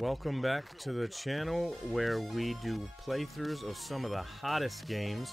Welcome back to the channel where we do playthroughs of some of the hottest games.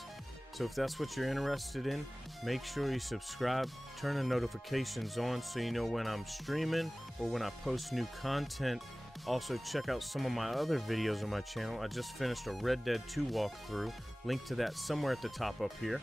So if that's what you're interested in, make sure you subscribe, turn the notifications on so you know when I'm streaming or when I post new content. Also check out some of my other videos on my channel. I just finished a Red Dead 2 walkthrough. Link to that somewhere at the top up here.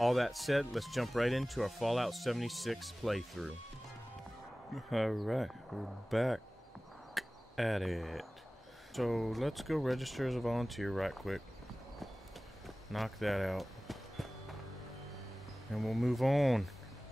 All that said, let's jump right into our Fallout 76 playthrough. Alright, we're back at it. So let's go register as a volunteer right quick. Knock that out. And we'll move on.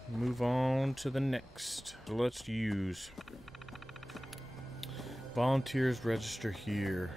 Move on to the next. So let's use volunteers register here.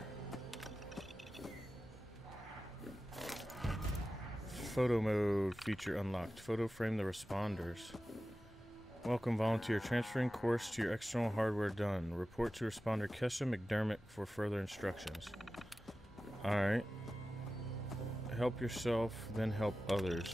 Photo mode feature unlocked. Photo frame the responders. Welcome volunteer. Transferring course to your external hardware done. Report to responder Kesha McDermott for further instructions. Alright. Help yourself, then help others.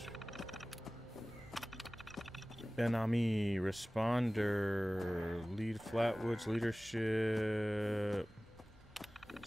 Benami, responder, lead Flatwoods leadership.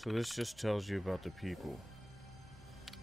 So this just tells you about the people.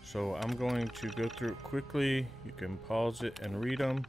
So I'm going to go through it quickly. You can pause it and read them.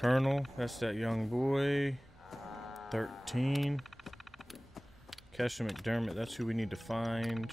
Colonel, that's that young boy. 13. Kesha McDermott, that's who we need to find.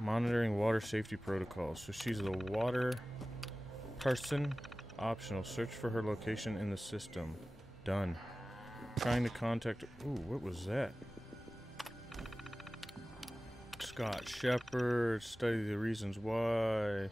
Monitoring water safety protocols. So she's the water person. Optional. Search for her location in the system. Done. Trying to contact... Ooh, what was that? Scott Shepard. Study the reasons why.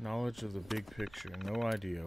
Knowledge of the big picture. No idea.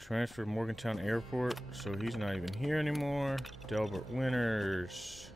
Transferred Morgantown Airport, so he's not even here anymore. Delbert Winters.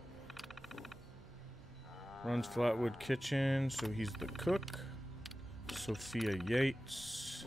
Runs Flatwood Kitchen, so he's the cook. Sophia Yates.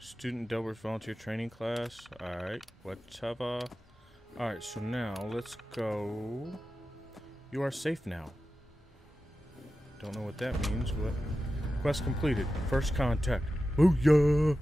Student Delbert Volunteer Training Class. Alright, whatever. Alright, so now let's go. You are safe now. Don't know what that means, but Quest completed. First contact. Booyah!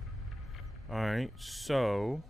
Alright, so...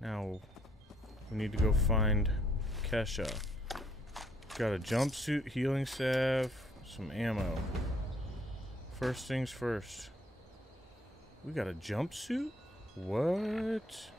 Now, we need to go find Kesha. Got a jumpsuit, healing salve, some ammo. First things first. We got a jumpsuit? What?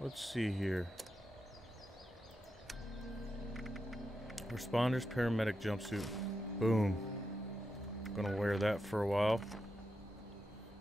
Let's see here. Responders paramedic jumpsuit. Boom. Gonna wear that for a while.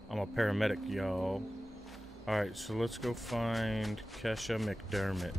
I'm a paramedic, y'all. Alright, so let's go find Kesha McDermott.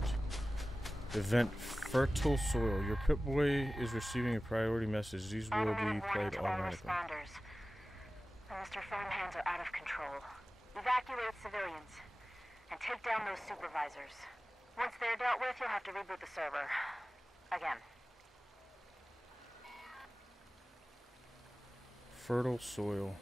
Event Fertile Soil. Your Pip-Boy is receiving a priority message. These will be played automatically. Responders. Mr. Farmhands are out of control. Evacuate civilians. And take down those supervisors. Once they're dealt with, you'll have to reboot the server. Again. Fertile soil.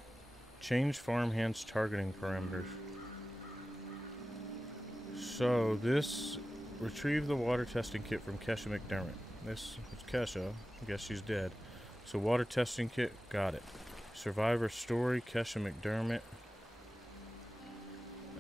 Change farmhands targeting parameters. So this retrieve the water testing kit from Kesha McDermott. This is Kesha. I guess she's dead. So water testing kit, got it. Survivor story, Kesha McDermott.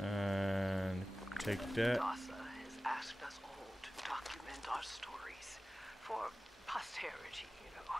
And take that. NASA has asked us all to document our stories for posterity, you know.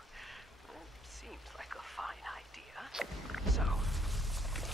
It seems like a fine idea. So,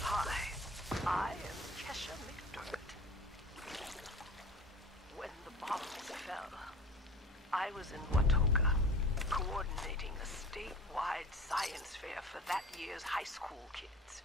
hi, I am Kesha McDermott. When the bombs fell, I was in Watoka, coordinating a statewide science fair for that year's high school kids.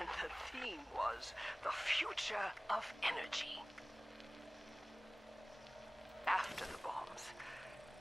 And the theme was the future of energy. After the bombs,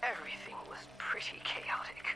everything was pretty chaotic.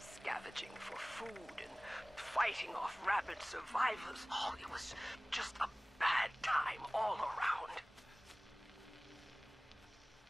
Scavenging for food and fighting off rabid survivors. Oh, it was just a bad time all around.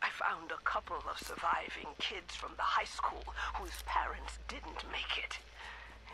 I found a couple of surviving kids from the high school whose parents didn't make it.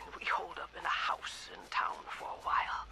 And we holed up in a house in town for a while.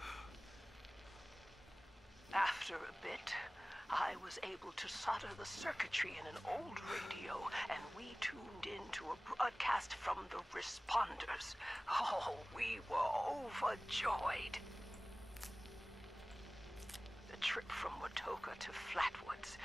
After a bit, I was able to solder the circuitry in an old radio, and we tuned in to a broadcast from the responders. Oh, we were overjoyed. The trip from Saratoga to Flatwoods.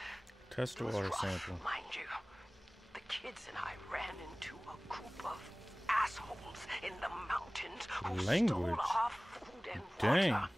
Test water sample. mind you. The kids and I ran into a group of assholes in the mountains who Language? stole our food and Dang. water.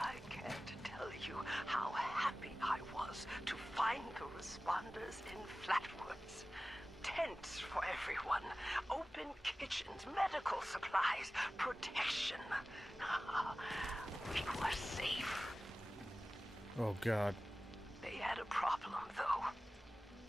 I can't tell you how happy I was to find the responders in Flatwoods. Tents for everyone, open kitchens, medical supplies, protection. we were safe. Oh god. They had a problem, though.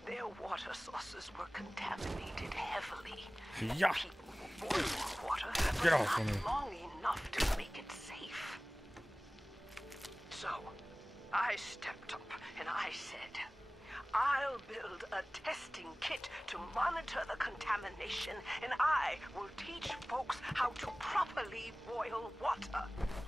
Their water sources were contaminated heavily. Yeah. People were boiling water, Get off of me. long enough to make it safe. So, I stepped up and I said, I'll build a testing kit to monitor the contamination, and I will teach folks how to properly boil water.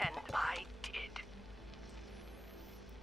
and I.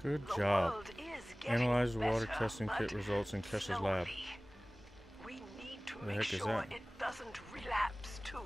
Good job. is Analyze the water testing kit results in Kesha's lab. We need to The make heck is sure that? it doesn't relapse too.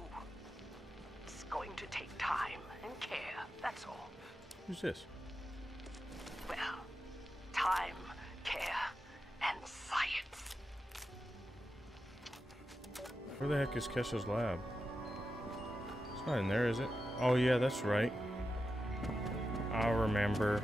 It's going to take time and care, that's all. Who's this? Well, time, care, and science. Where the heck is Kesha's lab? It's not in there, is it? Oh yeah, that's right. I remember.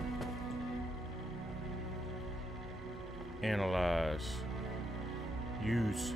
Analyze. Use.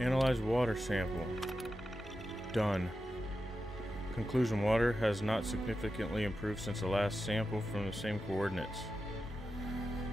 Analyze water sample. Done. Conclusion water has not significantly improved since the last sample from the same coordinates.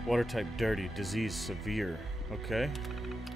Water type dirty, disease severe. Okay.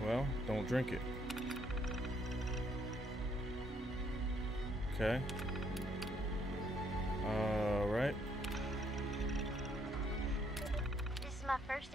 Well, don't drink it. Okay.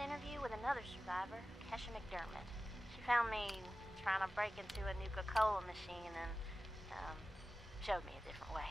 Interview with another survivor, Kesha McDermott. She found me trying to break into a Nuka-Cola machine and um, showed me a different way.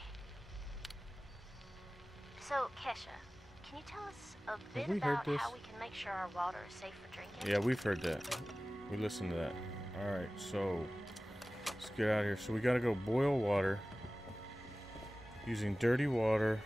So, Kesha, can you tell us a bit about how we can make sure our water is safe for drinking? Yeah, we've heard that. We listened to that. Alright, so let's get out of here. So we gotta go boil water using dirty water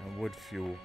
and wood fuel.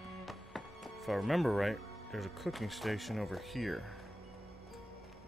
If I remember right, there's a cooking station over here.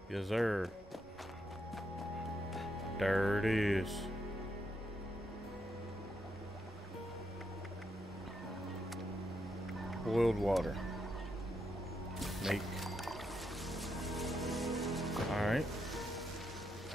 Yes, sir. There it is. Boiled water. Make. Alright.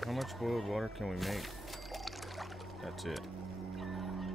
How much boiled water can we make? That's it.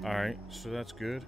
Alright, so that's good.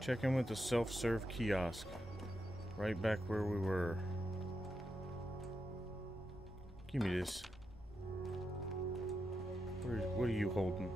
Check in with the self-serve kiosk. Right back where we were. Give me this. Where, what are you holding?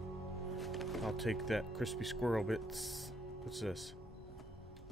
I'll take that crispy squirrel bits. What's this?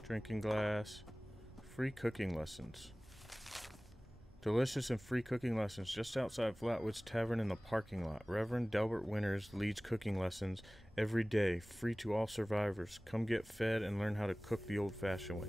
Drinking glass. Free cooking lessons. Delicious and free cooking lessons just outside Flatwoods Tavern in the parking lot. Reverend Delbert Winters leads cooking lessons every day, free to all survivors. Come get fed and learn how to cook the old fashioned way.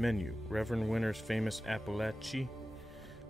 Menu Reverend Winters' famous Appalachili,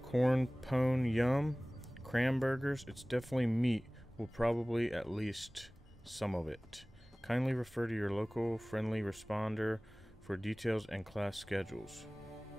corn pone yum, cranburgers. It's definitely meat. We'll probably at least some of it. Kindly refer to your local friendly responder for details and class schedules.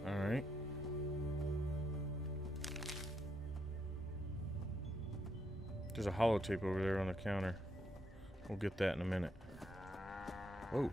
Alright. There's a holotape over there on the counter. We'll get that in a minute. Whoa.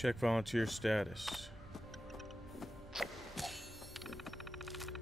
Check volunteer status.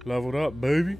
Leveled up, baby.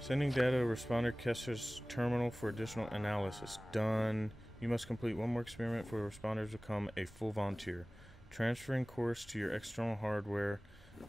Sending data to responder Kesha's terminal for additional analysis. Done. You must complete one more experiment for responders to become a full volunteer. Transferring course to your external hardware.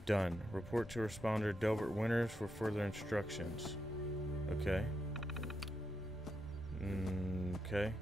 Done. Report to responder Delbert Winters for further instructions. Okay. Mm, okay.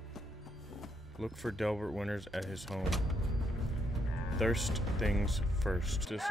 Look for Delbert Winters at his home. Thirst things first. This is.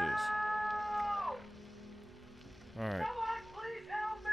Alright. Please help me!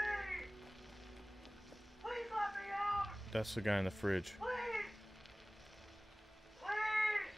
Please let me out! That's the guy in the fridge. Please! Please!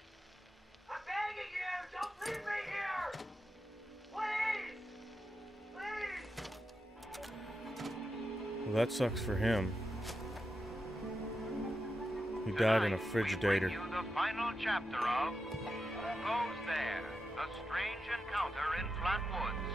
I'm begging you! Don't leave me here! Please! Please! Well, that sucks for him. He died in a Tonight, we bring frigidator. A Strange Encounter in Flatwoods.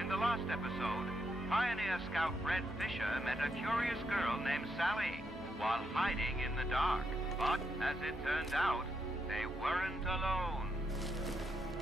In the last episode, Pioneer Scout Fred Fisher met a curious girl named Sally while hiding in the dark. But as it turned out, they weren't alone.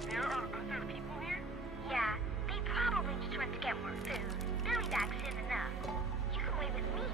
There are other people here? Yeah, they probably just went to get more food. They'll be back soon enough. You can wait with me,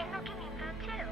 and they'll give you food too.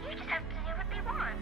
You just have to do what they want.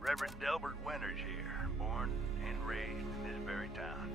Reverend Delbert Winters here, born and raised in this very town.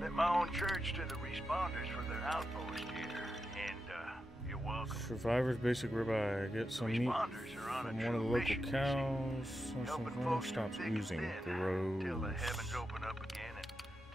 Lent my own church to the responders for their outpost here, and uh, you're welcome. Survivor's basic ribeye. Get some meat on from one of the local mission, you see, cows. Some helping farm stops through thick and oozing uh, till the gross. heavens open up again and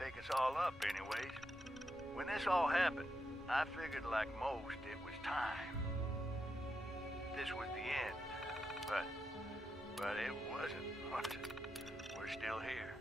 take us all up, anyways. When this all happened, I figured, like most, it was time. This was the end, but but it wasn't, was it? We're still here.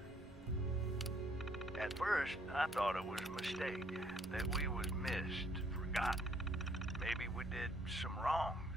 At first, I thought it was a mistake, that we was missed, forgotten. Maybe we did some wrongs.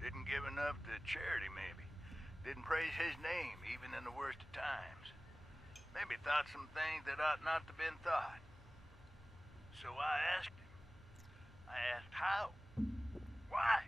Didn't give enough to charity, maybe. Didn't praise his name, even in the worst of times. Maybe thought some things that ought not to been thought. So I asked him. I asked how. Why?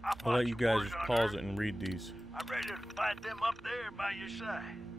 I I'll let you guys just pause it and read these. I'm ready to fight them up there by your side.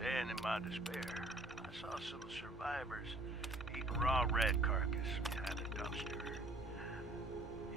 Then, in my despair, I saw some survivors eating raw rat carcass behind a dumpster.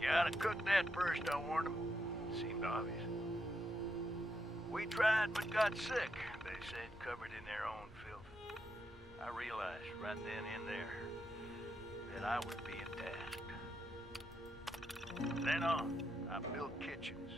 You ought to cook that first, I warned them. Seemed obvious. We tried but got sick, they said, covered in their own filth. I realized right then and there that I was being tasked. Then on, I built kitchens,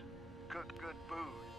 cooked good food,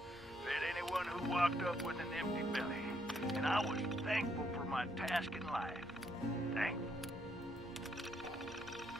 fed anyone who walked up with an empty belly. And I was thankful for my task in life. Thankful.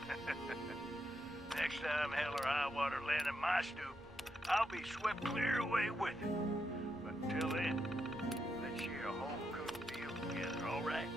Next time hell or high water land in my stoop, I'll be swept clear away with it. But till then, let's share a home cooked meal together, all right?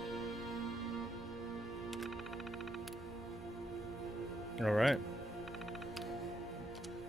All right.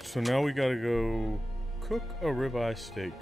So now we gotta go cook a ribeye steak.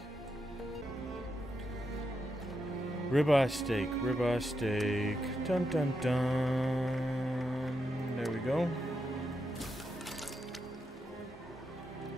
Ribeye steak, ribeye steak. Dun dun dun. There we go.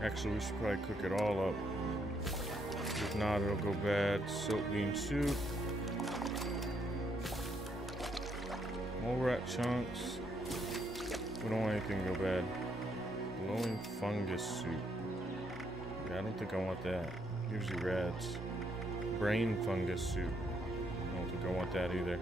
Actually, we should probably cook it all up. If not, it'll go bad. Silt bean soup. More rat chunks. We don't want anything to go bad. Glowing fungus soup. Yeah, I don't think I want that. Usually rats. Brain fungus soup. I don't think I want that either.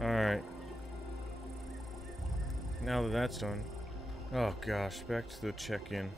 Alright. Now that that's done. Oh gosh, back to the check-in.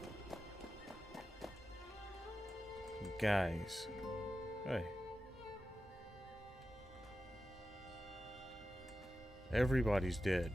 Guys. Hey. Everybody's dead.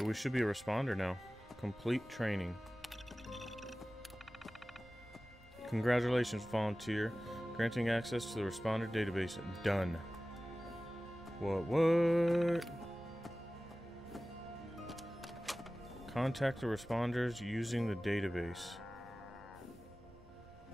So we should be a responder now. Complete training. Congratulations, volunteer. Granting access to the responder database. Done. What, what? Contact the responders using the database.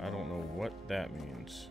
I don't know what that means.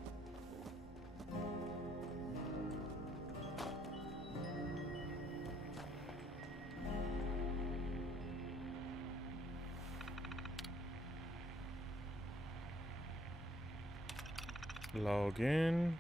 Log in.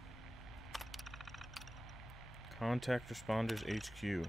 Contact responders HQ.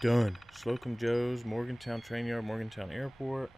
Done. Slocum Joe's, Morgantown Train Yard, Morgantown Airport.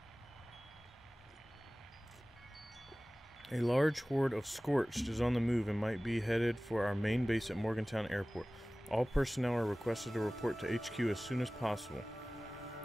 A large horde of Scorched is on the move and might be headed for our main base at Morgantown Airport. All personnel are requested to report to HQ as soon as possible.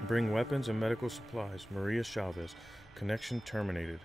Bring weapons and medical supplies. Maria Chavez. Connection terminated.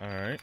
Alright.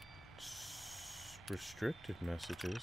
Restricted messages.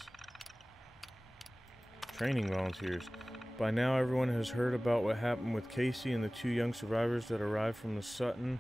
Training volunteers. By now, everyone has heard about what happened with Casey and the two young survivors that arrived from the Sutton.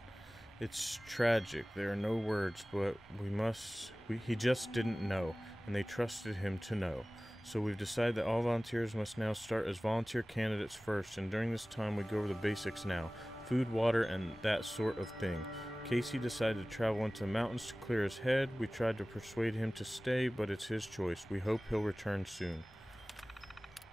It's tragic. There are no words, but we must. We, he just didn't know, and they trusted him to know. So we've decided that all volunteers must now start as volunteer candidates first, and during this time we go over the basics now food, water, and that sort of thing. Casey decided to travel into the mountains to clear his head. We tried to persuade him to stay, but it's his choice. We hope he'll return soon.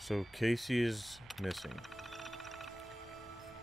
So Casey is missing.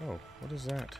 Oh, what is that?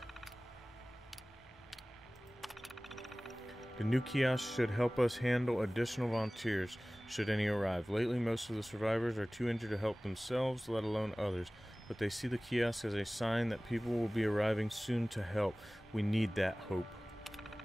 The new kiosk should help us handle additional volunteers should any arrive. Lately, most of the survivors are too injured to help themselves, let alone others. But they see the kiosk as a sign that people will be arriving soon to help. We need that hope.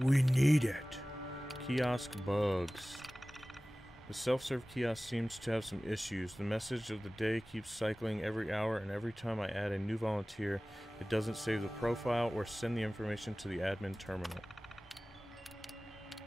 We need it. Kiosk bugs. The self-serve kiosk seems to have some issues. The message of the day keeps cycling every hour, and every time I add a new volunteer, it doesn't save the profile or send the information to the admin terminal.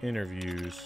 Interviews.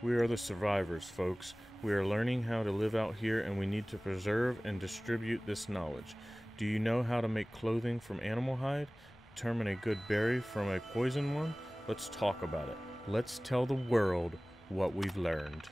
We are the survivors, folks. We are learning how to live out here, and we need to preserve and distribute this knowledge. Do you know how to make clothing from animal hide? Determine a good berry from a poison one? Let's talk about it. Let's tell the world what we've learned.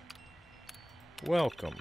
Welcome.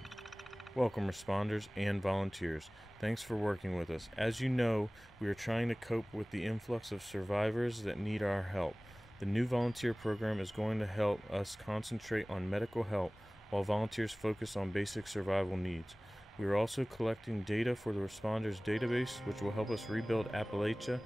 Welcome, responders and volunteers. Thanks for working with us. As you know, we are trying to cope with the influx of survivors that need our help. The new volunteer program is going to help us concentrate on medical help while volunteers focus on basic survival needs. We are also collecting data for the responders database, which will help us rebuild Appalachia,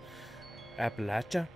Appalachia,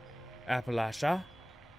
Appalachia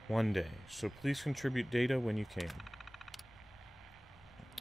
one day. So please contribute data when you can.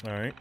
Alright.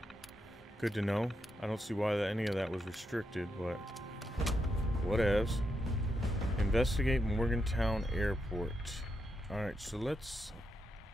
Good to know. I don't see why that, any of that was restricted, but whatevs. Investigate Morgantown Airport. Alright, so let's...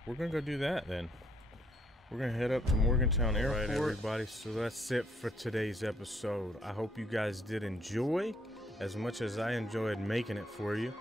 We're going to go do that then. We're going to head up to Morgantown Airport. Alright, everybody, so that's it for today's episode. I hope you guys did enjoy as much as I enjoyed making it for you.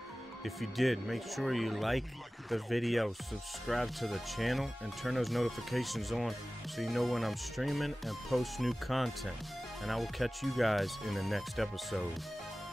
If you did, make sure you like the video, subscribe to the channel, and turn those notifications on so you know when I'm streaming and post new content. And I will catch you guys in the next episode.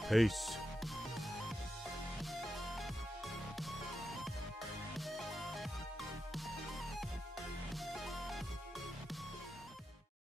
Peace.